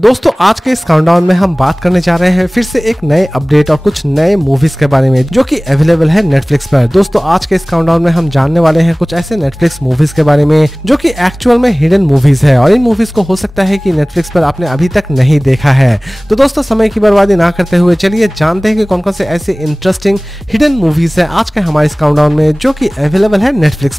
दोस्तों, आज के इस काउंटडाउन में हम बात करने जा रहे हैं फिर से एक नए अपडेट और कुछ नए मूवीज़ के बारे में, जो कि अवेलेबल है नेटफ्लिक्स पर। दोस्तों, आज के इस काउंटडाउन में हम जानने वाले हैं कुछ ऐसे नेटफ्लिक्स मूवीज़ के बारे में, जो कि एक्चुअल में हिडन मूवीज़ है। और इन मूवीज़ को हो सकता है कि नेटफ्लिक्स पर आपने अभी तक नहीं देखा है। तो दोस्तों, समय की बर्बादी ना करते हुए चलिए जानते हैं कि कौन कौन से ऐसे इंटरेस्टिंग हिडन मूवीज़ है आज के हमारे इस काउंटडाउन में, जो की अवेलेबल है नेटफ्लिक्स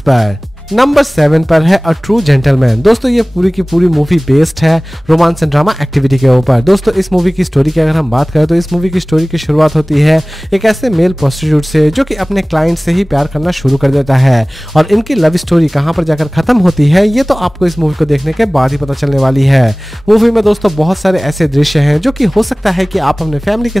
पर। नंबर सेवन पर है अ ट्रू जेंटलमैन दोस्तों, ये पूरी की पूरी मूवी बेस्ड है रोमांस एंड ड्रामा एक्टिविटी के ऊपर। दोस्तों, इस मूवी की स्टोरी की अगर हम बात करें तो इस मूवी की स्टोरी की शुरुआत होती है एक ऐसे मेल प्रोस्टिट्यूट से, जो कि अपने क्लाइंट से ही प्यार करना शुरू कर देता है। और इनकी लव स्टोरी कहाँ पर जाकर खत्म होती है, ये तो आपको इस मूवी को देखने के बाद ही पता चलने वाली है। मूवी में दोस्तों, बहुत सारे ऐसे दृश्य हैं, जो कि हो सकता है कि आप अपने फैमिली के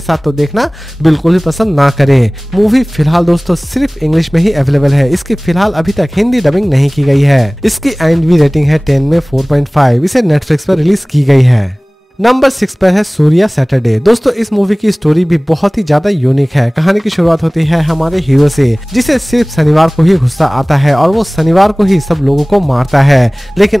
साथ तो देखना बिल्कुल भी पसंद ना करें। मूवी फ़िलहाल दोस्तों, सिर्फ़ इंग्लिश में ही अवेलेबल है। इसकी फ़िलहाल अभी तक हिंदी डबिंग नहीं की गई है। इसकी आई रेटिंग है टेन में 4.5 इसे नेटफ्लिक्स पर रिलीज़ की गई है। नंबर सिक्स पर है सूर्या सैटरडे। दोस्तों, इस मूवी की स्टोरी भी बहुत ही ज़्यादा यूनिक है। कहानी की शुरुआत होती है हमारे हीरो से, जिसे सिर्फ़ शनिवार को ही गुस्सा आता है और वो शनिवार को ही सब लोगों को मारता है। लेकिन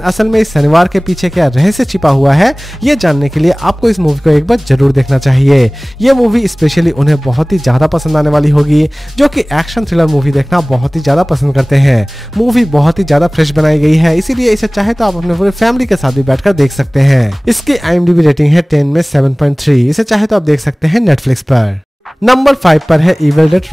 असल में इस शनिवार के पीछे क्या रहस्य छिपा हुआ है, ये जानने के लिए आपको इस मूवी को एक बार ज़रूर देखना चाहिए। ये मूवी स्पेशली उन्हें बहुत ही ज़्यादा पसंद आने वाली होगी, जो की एक्शन थ्रिलर मूवी देखना बहुत ही ज़्यादा पसंद करते हैं। मूवी बहुत ही ज़्यादा फ्रेश बनाई गई है, इसीलिए इसे चाहे तो आप अपने पूरे फैमिली के साथ भी बैठकर देख सकते हैं। इसकी आई रेटिंग है टेन में सेवन पॉइंट थ्री। इसे चाहे तो आप देख सकते हैं नेटफ्लिक्स पर। नंबर फाइव पर है इवल डेट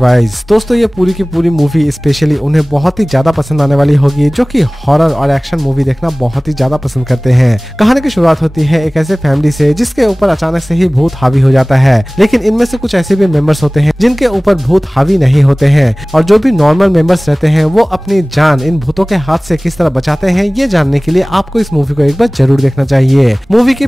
राइज दोस्तों, ये पूरी की पूरी मूवी स्पेशली उन्हें बहुत ही ज़्यादा पसंद आने वाली होगी, जो कि हॉरर और एक्शन मूवी देखना बहुत ही ज़्यादा पसंद करते हैं। कहानी की शुरुआत होती है एक ऐसे फैमिली से, जिसके ऊपर अचानक से ही भूत हावी हो जाता है। लेकिन इनमें से कुछ ऐसे भी मेंबर्स होते हैं, जिनके ऊपर भूत हावी नहीं होते हैं। और जो भी नॉर्मल मेंबर्स रहते हैं, वो अपनी जान इन भूतों के हाथ से किस तरह बचाते हैं, ये जानने के लिए आपको इस मूवी को एक बार ज़रूर देखना चाहिए। मूवी की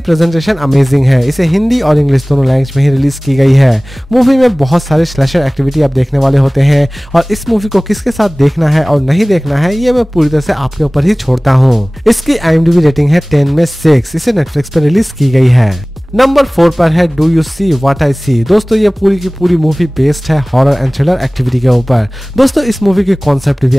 प्रेजेंटेशन अमेजिंग है। इसे हिंदी और इंग्लिश दोनों लैंग्वेज में ही रिलीज़ की गई है। मूवी में बहुत सारे स्लेशर एक्टिविटी आप देखने वाले होते हैं और इस मूवी को किसके साथ देखना है और नहीं देखना है, ये मैं पूरी तरह से आपके ऊपर ही छोड़ता हूँ। इसकी आई रेटिंग है टेन में सिक्स इसे नेटफ्लिक्स पर रिलीज़ की गई है। नंबर फोर पर है, डू यू सी वाट आई सी? दोस्तों, ये पूरी की पूरी मूवी बेस्ड है हॉरर एंड थ्रिलर एक्टिविटी के ऊपर। दोस्तों, इस मूवी की कॉन्सेप्ट भी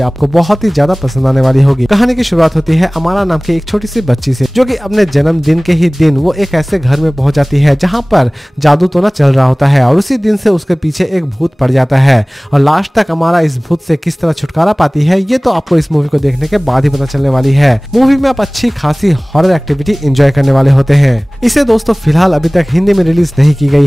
आपको बहुत ही ज़्यादा पसंद आने वाली होगी। कहानी की शुरुआत होती है अमारा नाम की एक छोटी सी बच्ची से, जो कि अपने जन्मदिन के ही दिन वो एक ऐसे घर में पहुँच जाती है, जहाँ पर जादू तो चल रहा होता है और उसी दिन से उसके पीछे एक भूत पड़ जाता है। और लास्ट तक हमारा इस भूत से किस तरह छुटकारा पाती है, ये तो आपको इस मूवी को देखने के बाद ही पता चलने वाली है। मूवी में आप अच्छी खासी हॉरर एक्टिविटी एंजॉय करने वाले होते हैं। इसे दोस्तों, फ़िलहाल फ़िलहाल अभी तक हिंदी में रिलीज़ नहीं की गई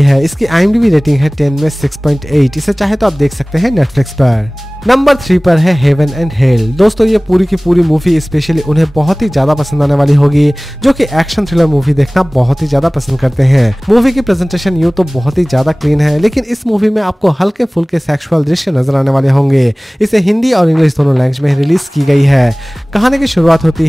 है। इसकी आई रेटिंग है टेन में 6.8 इसे चाहे तो आप देख सकते हैं नेटफ्लिक्स पर। नंबर थ्री पर है हेवन एंड हेल। दोस्तों, ये पूरी की पूरी मूवी स्पेशली उन्हें बहुत ही ज़्यादा पसंद आने वाली होगी, जो कि एक्शन थ्रिलर मूवी देखना बहुत ही ज़्यादा पसंद करते हैं। मूवी की प्रेजेंटेशन यू तो बहुत ही ज़्यादा क्लीन है, लेकिन इस मूवी में आपको हल्के फुल्के सेक्सुअल दृश्य नज़र आने वाले होंगे। इसे हिंदी और इंग्लिश दोनों लैंग्वेज में रिलीज़ की गई है। कहानी की शुरुआत होती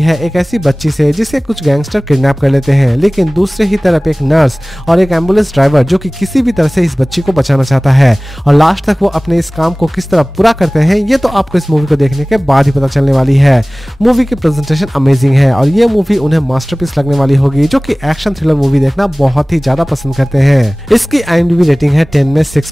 है एक ऐसी बच्ची से, जिसे कुछ गैंगस्टर किडनैप कर लेते हैं, लेकिन दूसरे ही तरफ़ एक नर्स और एक एंबुलेंस ड्राइवर जो कि किसी भी तरह से इस बच्ची को बचाना चाहता है। और लास्ट तक वो अपने इस काम को किस तरह पूरा करते हैं। ये तो आपको इस मूवी को देखने के बाद ही पता चलने वाली है। मूवी की प्रेजेंटेशन अमेजिंग है और ये मूवी उन्हें मास्टरपीस लगने वाली होगी, जो की एक्शन थ्रिलर मूवी देखना बहुत ही ज़्यादा पसंद करते हैं। इसकी आई रेटिंग है टेन में सिक्स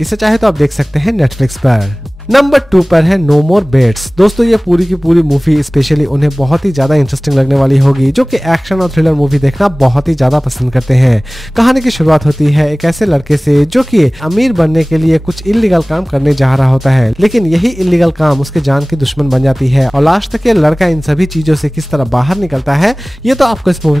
इसे चाहे तो आप देख सकते हैं नेटफ्लिक्स पर। नंबर टू पर है नो मोर बेट्स दोस्तों, ये पूरी की पूरी मूवी स्पेशली उन्हें बहुत ही ज़्यादा इंटरेस्टिंग लगने वाली होगी, जो कि एक्शन और थ्रिलर मूवी देखना बहुत ही ज़्यादा पसंद करते हैं। कहानी की शुरुआत होती है एक ऐसे लड़के से, जो कि अमीर बनने के लिए कुछ इलीगल काम करने जा रहा होता है। लेकिन यही इलीगल काम उसके जान की दुश्मन बन जाती है और लास्ट तक ये लड़का इन सभी चीज़ों से किस तरह बाहर निकलता है, ये तो आपको इस मूवी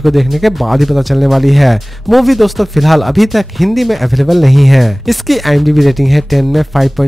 को देखने के बाद ही पता चलने वाली है। मूवी दोस्तों, फ़िलहाल अभी तक हिंदी में अवेलेबल नहीं है। इसकी आई रेटिंग है टेन में फाइव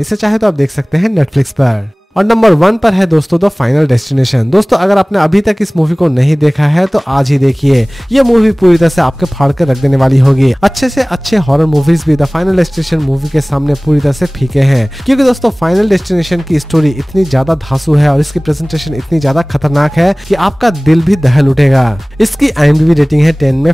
इसे चाहे तो आप देख सकते हैं नेटफ्लिक्स पर। और नंबर वन पर है दोस्तों द फाइनल डेस्टिनेशन दोस्तों, अगर आपने अभी तक इस मूवी को नहीं देखा है तो आज ही देखिए। ये मूवी पूरी तरह से आपके फाड़ कर रख देने वाली होगी। अच्छे से अच्छे हॉरर मूवीज़ भी द फाइनल डेस्टिनेशन मूवी के सामने पूरी तरह से फीके हैं। क्योंकि दोस्तों फाइनल डेस्टिनेशन की स्टोरी इतनी ज़्यादा धासु है और इसकी प्रेजेंटेशन इतनी ज़्यादा खतरनाक है की आपका दिल भी दहल उठेगा। इसकी आई रेटिंग है टेन में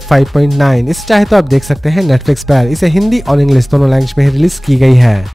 फाइव पॉइंट नाइन इस चाहे तो आप देख सकते हैं नेटफ्लिक्स पर। इसे हिंदी और इंग्लिश दोनों लैंग्वेज में रिलीज़ की गई है।